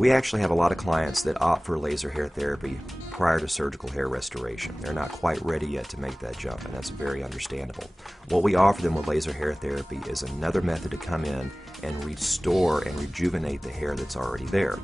We actually have a lot of clients that opt for laser hair therapy prior to surgical hair restoration. They're not quite ready yet to make that jump, and that's very understandable. What we offer them with laser hair therapy is another method to come in and restore and rejuvenate the hair that's already there.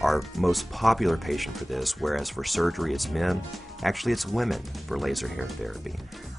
Our most popular patient for this, whereas for surgery it's men, actually it's women for laser hair therapy.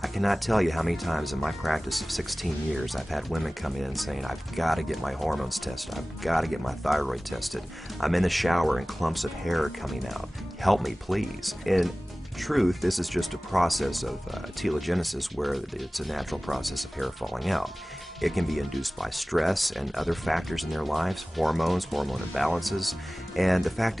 I cannot tell you how many times in my practice of 16 years I've had women come in saying, I've got to get my hormones tested, I've got to get my thyroid tested. I'm in the shower and clumps of hair are coming out. Help me, please. In truth, this is just a process of uh, telogenesis where it's a natural process of hair falling out. It can be induced by stress and other factors in their lives, hormones, hormone imbalances, and the fact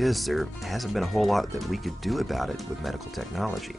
is there hasn't been a whole lot that we could do about it with medical technology.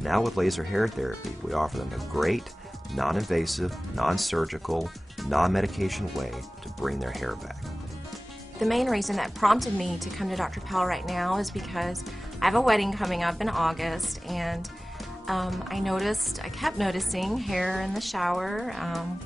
Now with laser hair therapy, we offer them a great, non-invasive, non-surgical, non-medication way to bring their hair back. The main reason that prompted me to come to Dr. Powell right now is because I have a wedding coming up in August and um, I noticed, I kept noticing hair in the shower. Um,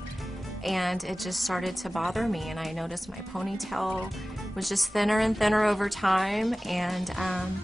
and it just started to bother me and I noticed my ponytail was just thinner and thinner over time and um,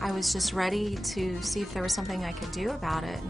I was just ready to see if there was something I could do about it.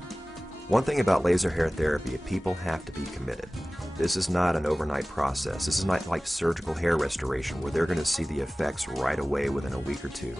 One thing about laser hair therapy, people have to be committed. This is not an overnight process. This is not like surgical hair restoration where they're going to see the effects right away within a week or two.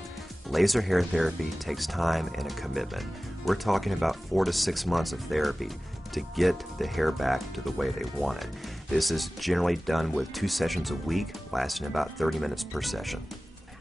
Laser hair therapy takes time and a commitment. We're talking about four to six months of therapy to get the hair back to the way they want it. This is generally done with two sessions a week, lasting about 30 minutes per session.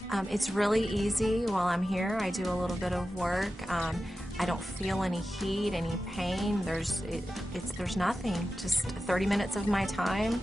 Um, it's really easy while I'm here. I do a little bit of work. Um, I don't feel any heat, any pain. There's it, it's there's nothing. Just 30 minutes of my time,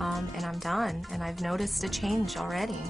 um, and I'm done. And I've noticed a change already.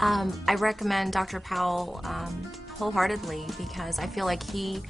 Um, I recommend Dr. Powell um, wholeheartedly because I feel like he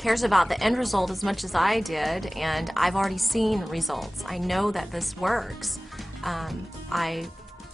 cares about the end result as much as I did, and I've already seen results. I know that this works. Um, I,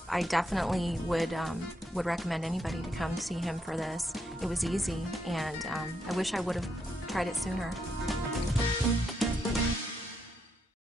I definitely would um, would recommend anybody to come see him for this. It was easy, and um, I wish I would have tried it sooner.